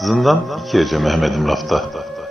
Zindan iki gece Mehmet'im lafta.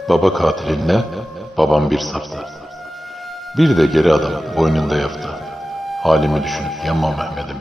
Baba katilinle, babam bir safta. Bir de geri adam boynunda yafta. Halimi düşünüp yanma Mehmet'im.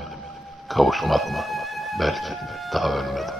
Kavuşmak mı? Belki daha ölmedim.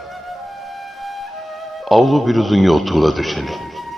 Avlu bir uzun yol tuğla döşeli.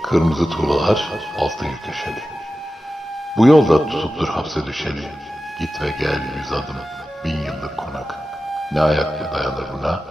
Kırmızı tuğlalar altın köşeli. Bu yolda tutuktur hapse düşeli. Git ve gel yüz adım, bin yıllık konak. Ne ayakta dayanır buna,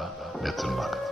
ne tırnak.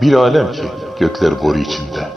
Bir alem ki gökler boru içinde.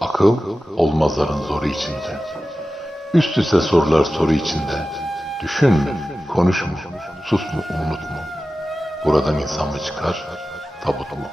Akıl olmazların zoru içinde. Üst üste sorular soru içinde. Düşün mü, konuş mu, sus mu, unut mu? Buradan insan mı çıkar, tabut mu?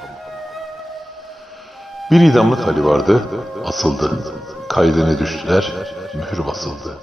Bir idamlık hali vardı, asıldı. Kaydını düştüler, mühür basıldı.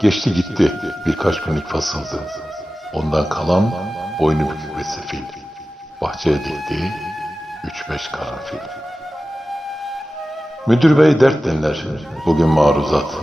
Geçti gitti, birkaç günlük fasıldı. Ondan kalan boynu bükük ve sefil. Bahçeye dikti, üç beş karanfil. Müdür bey dert denler, bugün maruzat.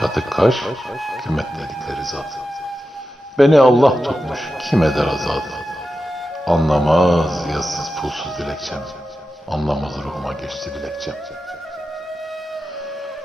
Çatık kaş, kümet dedikleri zat. Beni Allah tutmuş, kim eder azat? Anlamaz yazsız pulsuz dilekçem. Anlamaz ruhuma geçti dilekçem.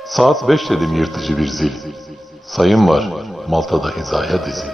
Saat beş dedim yırtıcı bir zil. Sayım var, Malta'da hizaya dizil.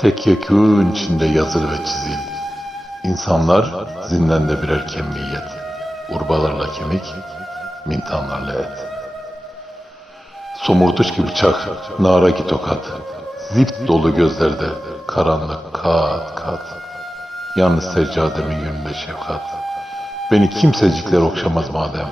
Tek yekûn içinde yazır ve çizil. İnsanlar zindende birer kemiyet. Urbalarla kemik, mintanlarla et. Somurtuş gibi bıçak, nara ki tokat. Zift dolu gözlerde, karanlık kat kat. Yalnız seccademin yönünde şefkat. Beni kimsecikler okşamaz madem.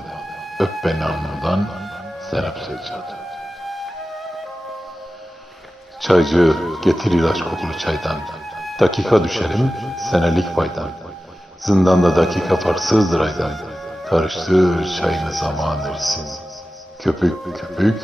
Öp beni alnımdan, sen öp seccade. Çaycı getir ilaç kokulu çaydan. Dakika düşerim senelik paydan. Zindanda dakika farksızdır aydan. Karıştır çayını zaman erisin. Köpük köpük,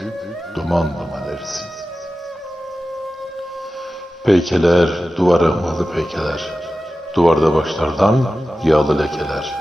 duman duman erisin. Peykeler, duvara hımlı peykeler. Duvarda başlardan yağlı lekeler.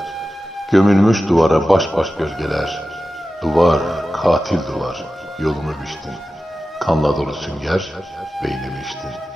Gömülmüş duvara baş baş gölgeler. Duvar, katil duvar, yolumu biçtin. Kanla dolu sünger, beynimi içtin.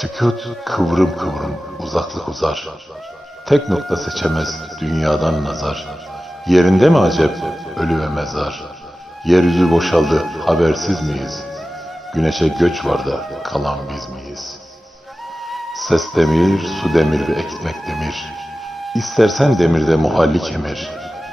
Sükut kıvrım kıvrım, uzaklık uzar. Tek nokta seçemez dünyadan nazar. Yerinde mi acep ölü ve mezar? Yeryüzü boşaldı, habersiz miyiz? Güneşe göç var da kalan biz miyiz? Ses demir, su demir ve ekmek demir. İstersen demirde muhallik emir.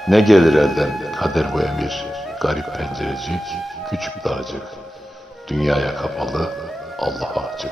Ne gelir elden kader bu emir. Garip pencerecik, küçük daracık. Dünyaya kapalı, Allah'a açık.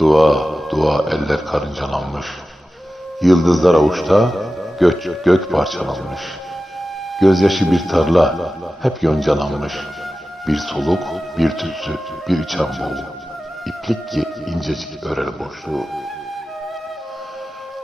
Dua, dua eller karıncalanmış. Yıldızlar avuçta, göç gök parçalanmış. Gözyaşı bir tarla, hep yoncalanmış. Bir soluk, bir tütsü, bir içen boğu. İplik ki incecik örer boşluğu.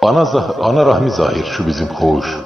Ana, zah- ana rahmi zahir şu bizim koğuş.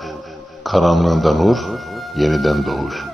Karanlığında nur, yeniden doğuş.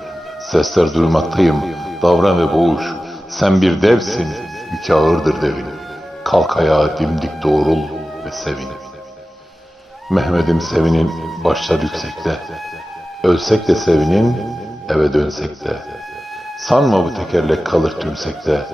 Sesler duymaktayım, davran ve boğuş. Sen bir devsin, yükü ağırdır devin. Kalk ayağa dimdik doğrul ve sevin. Mehmet'im sevinin başlar yüksekte. Ölsek de sevinin, eve dönsek de. Sanma bu tekerlek kalır tümsekte.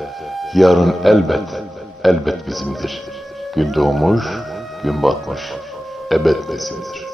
Yarın elbet, elbet bizimdir. Gün doğmuş, gün batmış, ebed bizimdir.